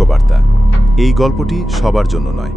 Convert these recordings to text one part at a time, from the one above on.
সতর্কবার্তা এই গল্পটি সবার জন্য নয়।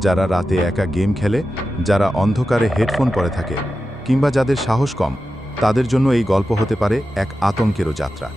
যারা রাতে একা গেম খেলে, যারা অন্ধকারে হেডফোন পরে থাকে, কিংবা যাদের সাহস কম, তাদের জন্য এই গল্প হতে পারে এক আতঙ্কেরও যাত্রা।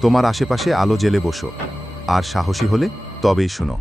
তোমার আশেপাশে আলো জেলে বসো। আর সাহসী হলে তবেই শুনো।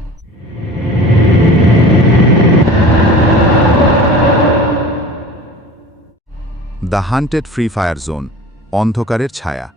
The haunted Free Fire zone, অন্ধকারের ছায়া।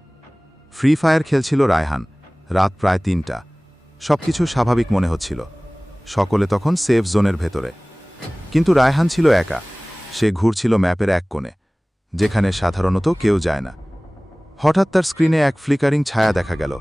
ফ্রি ফায়ার খেলছিল রায়হান, রাত প্রায় তিনটা। সবকিছু স্বাভাবিক মনে হচ্ছিল। সকলে তখন সেফ জোনের ভেতরে। কিন্তু রায়হান ছিল একা। সে ঘুরছিল ম্যাপের এক কোণে, যেখানে সাধারণত কেউ যায় না। হঠাৎ তার স্ক্রিনে এক ফ্লিকারিং ছায়া দেখা গেল।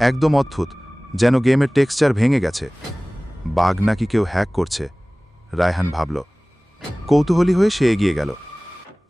একদম অদ্ভুত, যেন গেমের টেক্সচার ভেঙে গেছে। বাঘ নাকি কেউ হ্যাক করছে, রায়হান ভাবল। কৌতূহলী হয়ে সে এগিয়ে গেল।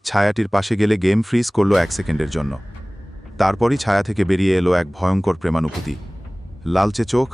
ছায়াটির পাশে গেলে গেম ফ্রিজ করল এক সেকেন্ডের জন্য। তারপরই ছায়া থেকে বেরিয়ে এলো এক ভয়ঙ্কর প্রেমানুভূতি। লালচে চোখ,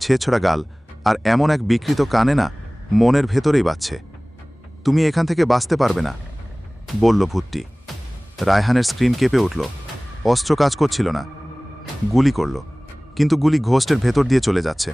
ছেছড়া গাল আর এমন এক বিকৃত কানে না মনের ভেতরেই বাচ্ছে তুমি এখান থেকে বাঁচতে পারবে না, বলল ভূতটি। রায়হানের স্ক্রিন কেঁপে উঠল। অস্ত্র কাজ করছিল না। গুলি করল, কিন্তু গুলি ঘোস্টের ভেতর দিয়ে চলে যাচ্ছে।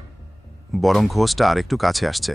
বরং ঘোষটা আরেকটু কাছে আসছে।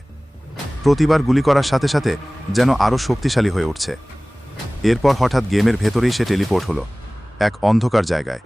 প্রতিবার গুলি করার সাথে সাথে যেন আরও শক্তিশালী হয়ে উঠছে। এরপর হঠাৎ গেমের ভেতরেই সে টেলিপোর্ট হলো, এক অন্ধকার জায়গায়।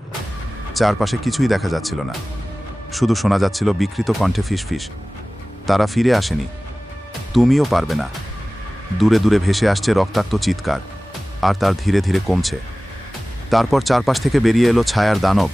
চারপাশে কিছুই দেখা যাচ্ছিল না। শুধু শোনা যাচ্ছিল বিকৃত কণ্ঠে ফিসফিস। তারা ফিরে আসেনি। তুমিও পারবে না। দূরে দূরে ভেসে আসছে রক্তাক্ত চিৎকার, আর তার ধীরে ধীরে কমছে। তারপর চারপাশ থেকে বেরিয়ে এলো ছায়ার দানব,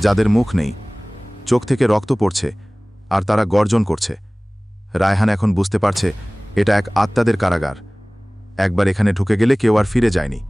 যাদের মুখ নেই। চোখ থেকে রক্ত পড়ছে, আর তারা গর্জন করছে। রায়হান এখন বুঝতে পারছে, এটা এক আত্মাদের কারাগার। একবার এখানে ঢুকে গেলে কেউ আর ফিরে যায়নি।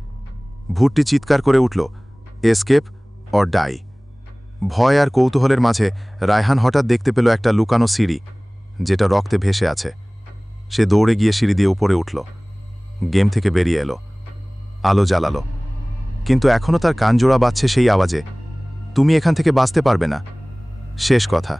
ভুটটি চিৎকার করে উঠল এসকেপ অর ডাই ভয় আর কৌতূহলের মাঝে রায়হান হঠাৎ দেখতে পেল একটা লুকানো সিঁড়ি, যেটা রক্তে ভেসে আছে। সে দৌড়ে গিয়ে সিঁড়ি দিয়ে উপরে উঠল। গেম থেকে বেরিয়ে এলো। আলো জ্বালালো। কিন্তু এখনও তার কানজোড়া বাজছে সেই আওয়াজে। তুমি এখান থেকে বাঁচতে পারবে না। শেষ কথা।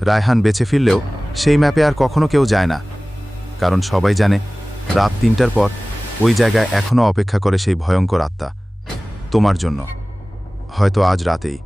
রায়হান বেঁচে ফিরলেও সেই ম্যাপে আর কখনো কেউ যায় না। কারণ সবাই জানে, রাত তিনটার পর ওই জায়গায় এখনও অপেক্ষা করে সেই ভয়ঙ্কর আত্মা। তোমার জন্য। হয়তো আজ রাতেই।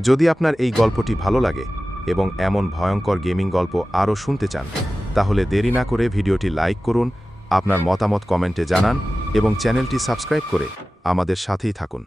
যদি আপনার এই গল্পটি ভালো লাগে এবং এমন ভয়ঙ্কর গেমিং গল্প আরও শুনতে চান, তাহলে দেরি না করে ভিডিওটি লাইক করুন, আপনার মতামত কমেন্টে জানান এবং চ্যানেলটি সাবস্ক্রাইব করে আমাদের সাথেই থাকুন।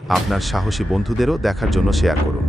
আপনার সাহসী বন্ধুদেরও দেখার জন্য শেয়ার করুন।